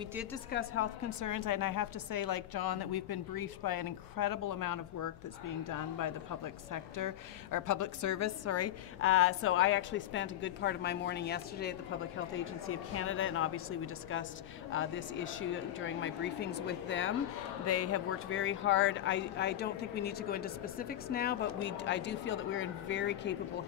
We did discuss health concerns, and I have to say, like John, that we've been briefed by an incredible amount of work that's being done by the public sector, or public service, sorry. Uh, so I actually spent a good part of my morning yesterday at the Public Health Agency of Canada, and obviously we discussed uh, this issue during my briefings with them. They have worked very hard. I, I don't think we need to go into specifics now, but we I do feel that we're in very capable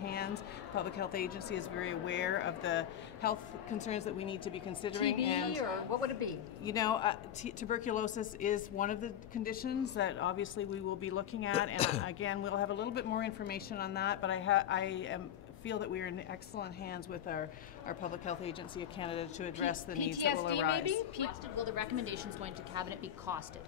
hands. The Public Health Agency is very aware of the health concerns that we need to be considering. TB and or what would it be? You know, uh, t- tuberculosis is one of the conditions that obviously we will be looking at, and uh, again, we'll have a little bit more information on that. But I, ha- I am feel that we are in excellent hands with our, our Public Health Agency of Canada to address the needs that will PTSD arise. maybe? P- will the recommendations going to cabinet be costed?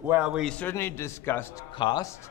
Well, we certainly discussed cost,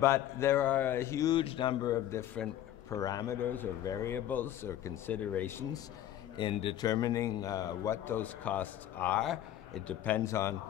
but there are a huge number of different parameters or variables or considerations in determining uh, what those costs are. It depends on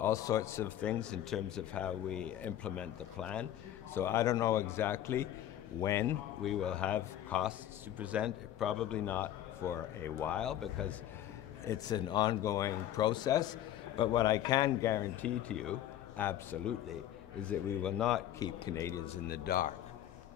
all sorts of things in terms of how we implement the plan. So I don't know exactly when we will have costs to present. Probably not for a while because it's an ongoing process. But what I can guarantee to you, absolutely, is that we will not keep Canadians in the dark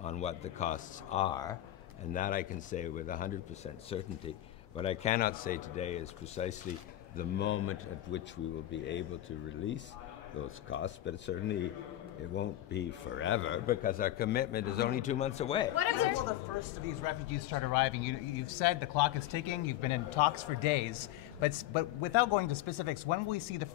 on what the costs are, and that I can say with 100% certainty. What I cannot say today is precisely the moment at which we will be able to release those costs, but certainly it won't be forever because our commitment is only two months away. What if When will the first of these refugees start arriving? You, you've said the clock is ticking. You've been in talks for days, but but without going to specifics, when will we see the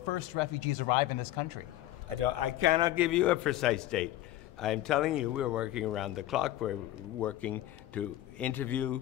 first refugees arrive in this country? I, don't, I cannot give you a precise date. I'm telling you, we're working around the clock. We're working to interview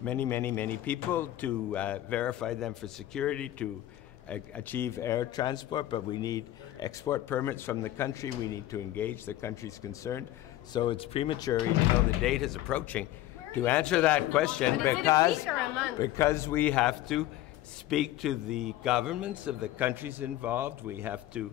many, many, many people to uh, verify them for security, to a- achieve air transport, but we need export permits from the country. We need to engage the countries concerned. So it's premature, even though the date is approaching, to answer that question But is it a because, week or a month? because we have to speak to the governments of the countries involved. We have to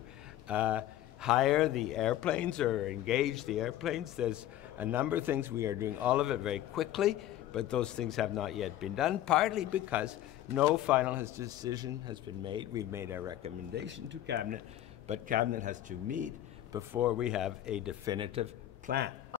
uh, hire the airplanes or engage the airplanes. There's a number of things we are doing, all of it very quickly, but those things have not yet been done, partly because no final decision has been made. We've made our recommendation to Cabinet, but Cabinet has to meet before we have a definitive plan.